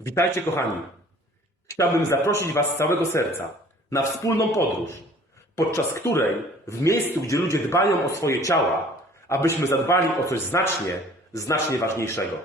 Witajcie, kochani. Chciałbym zaprosić Was z całego serca na wspólną podróż, podczas której w miejscu, gdzie ludzie dbają o swoje ciała, abyśmy zadbali o coś znacznie, znacznie ważniejszego.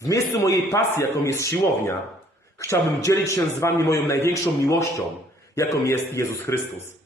W miejscu mojej pasji, jaką jest siłownia, chciałbym dzielić się z Wami moją największą miłością, jaką jest Jezus Chrystus.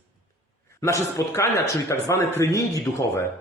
Nasze spotkania, czyli tak zwane treningi duchowe,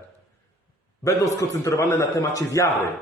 będą skoncentrowane na temacie wiary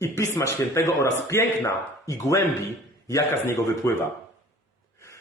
i Pisma Świętego oraz piękna i głębi, jaka z niego wypływa.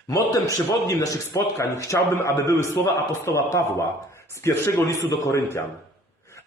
Mottem przewodnim naszych spotkań chciałbym, aby były słowa apostoła Pawła z pierwszego listu do Koryntian.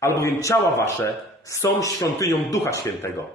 Albowiem ciała wasze są świątynią Ducha Świętego.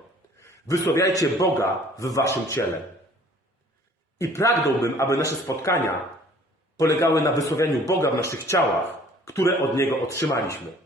Wysławiajcie Boga w waszym ciele. I pragnąłbym, aby nasze spotkania polegały na wysławianiu Boga w naszych ciałach, które od Niego otrzymaliśmy.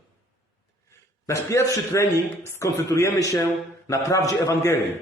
Nasz pierwszy trening skoncentrujemy się na prawdzie Ewangelii,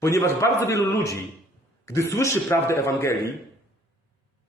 ponieważ bardzo wielu ludzi, gdy słyszy prawdę Ewangelii,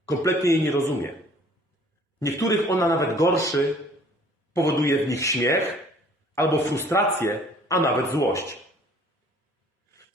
kompletnie jej nie rozumie. Niektórych ona nawet gorszy, powoduje w nich śmiech albo frustrację, a nawet złość.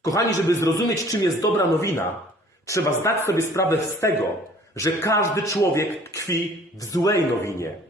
Kochani, żeby zrozumieć, czym jest dobra nowina, trzeba zdać sobie sprawę z tego, że każdy człowiek tkwi w złej nowinie.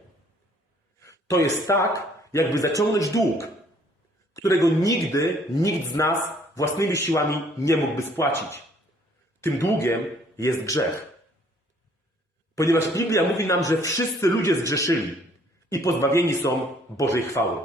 To jest tak, jakby zaciągnąć dług, którego nigdy nikt z nas własnymi siłami nie mógłby spłacić. Tym długiem jest grzech. Ponieważ Biblia mówi nam, że wszyscy ludzie zgrzeszyli i pozbawieni są Bożej chwały.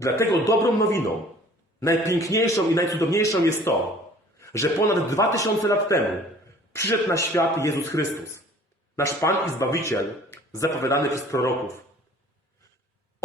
Dlatego dobrą nowiną, najpiękniejszą i najcudowniejszą jest to, że ponad dwa tysiące lat temu przyszedł na świat Jezus Chrystus, nasz Pan i Zbawiciel, zapowiadany przez proroków.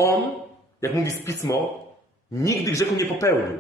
On, jak mówi z Pismo, nigdy grzechu nie popełnił,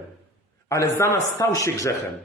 ale za nas stał się grzechem,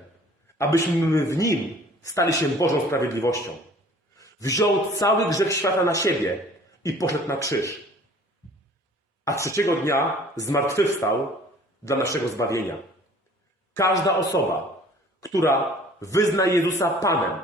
abyśmy w nim stali się Bożą sprawiedliwością. Wziął cały grzech świata na siebie i poszedł na krzyż. A trzeciego dnia zmartwychwstał dla naszego zbawienia. Każda osoba, która wyzna Jezusa Panem,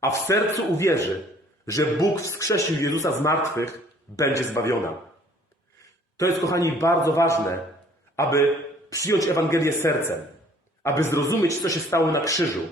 a w sercu uwierzy, że Bóg wskrzesił Jezusa z martwych, będzie zbawiona. To jest, kochani, bardzo ważne, aby przyjąć Ewangelię sercem, aby zrozumieć, co się stało na krzyżu,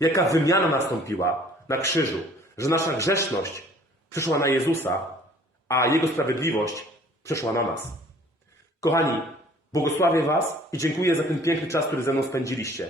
jaka wymiana nastąpiła na krzyżu, że nasza grzeszność przyszła na Jezusa, a Jego sprawiedliwość przeszła na nas. Kochani, błogosławię Was i dziękuję za ten piękny czas, który ze mną spędziliście.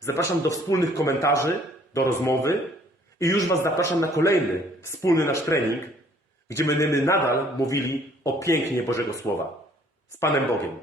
Zapraszam do wspólnych komentarzy, do rozmowy i już Was zapraszam na kolejny wspólny nasz trening, gdzie będziemy nadal mówili o pięknie Bożego Słowa. Z Panem Bogiem.